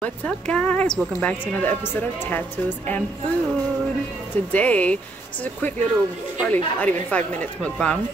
What's up guys? Welcome back to another episode of Tattoos and Food. Today, this is a quick little, probably not even five minutes mukbang.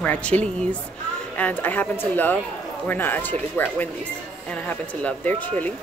We're at Chili's and I happen to love, we're not at Chili's, we're at Wendy's. And I happen to love their chili.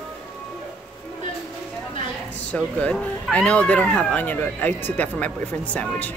So good. I know they don't have onion, but I took that from my boyfriend's sandwich.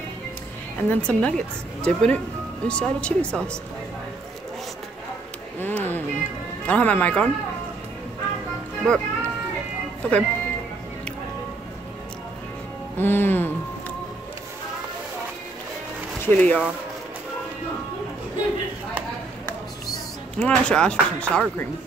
And then some nuggets, dipping it inside of chili sauce. Mmm. I don't have my mic on. But okay. Mmm. Chili, y'all. I'm gonna actually ask for some sour cream.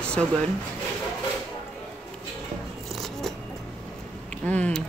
So good. Mmm.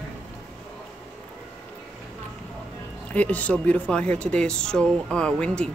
It is so beautiful out here today. It's so uh, windy.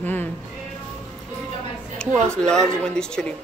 Mm. Who else loves Wendy's chili?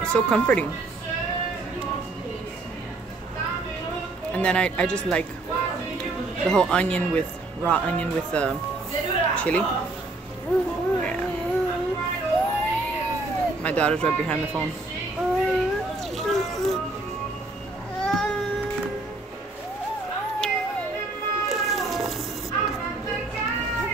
It's so comforting. And then I, I just like the whole onion with raw onion with uh, chili. Yeah. My daughter's right behind the phone.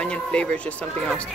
Onion flavor is just something else.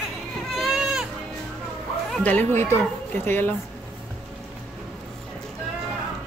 Dale el juguito que está ahí al lado.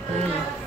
Mm.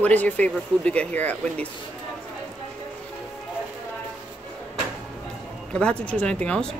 What is your favorite food to get here at Wendy's? If I had to choose anything else,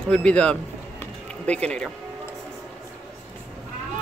it would be the Baconator.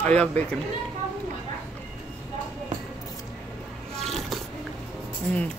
I love bacon. Mm.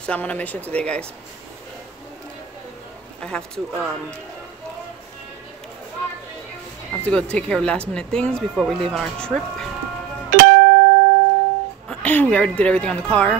So I'm on a mission today, guys. I have to um I have to go take care of last minute things before we leave on our trip. we already did everything on the car.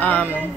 Um,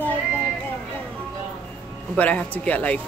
but I have to get like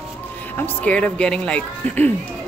I'm scared of getting like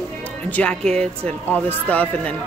jackets and all this stuff and then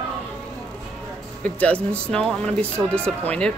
it doesn't snow. I'm gonna be so disappointed.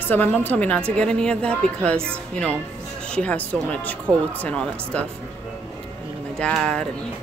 So my mom told me not to get any of that because, you know, she has so much coats and all that stuff. And my dad and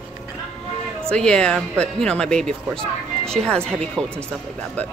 so yeah, but you know, my baby of course. She has heavy coats and stuff like that, but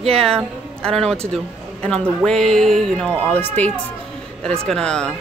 yeah, I don't know what to do. And on the way, you know, all the states that it's gonna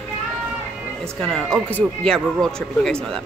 it's gonna oh because yeah we're road tripping you guys know that.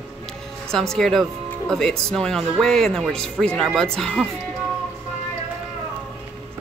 So i'm scared of of it snowing on the way and then we're just freezing our butts off.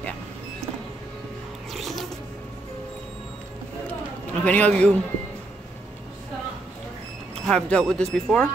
Yeah. If any of you have dealt with this before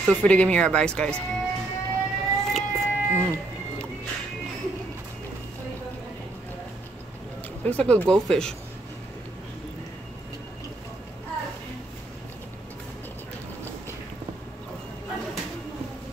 feel free to give me your advice guys Looks like a goldfish.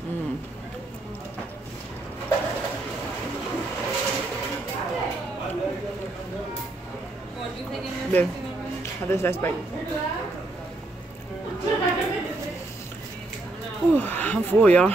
Mm. There. Have this nice bite. Ooh, I'm full, y'all.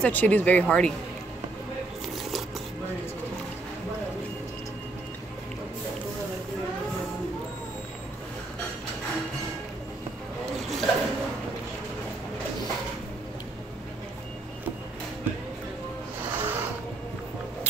That chili is very hearty.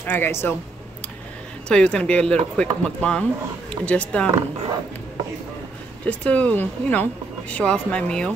Alright guys, so I told you it's gonna be a little quick mukbang. Just um just to, you know, show off my meal.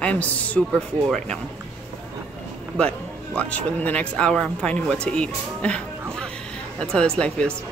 I am super full right now. But watch, within the next hour I'm finding what to eat. That's how this life is.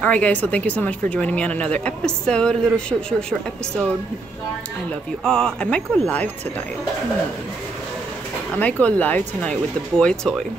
Alright guys, so thank you so much for joining me on another episode. A little short, short, short episode. I love you all. I might go live tonight. Hmm. I might go live tonight with the boy toy.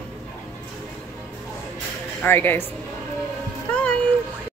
Alright guys,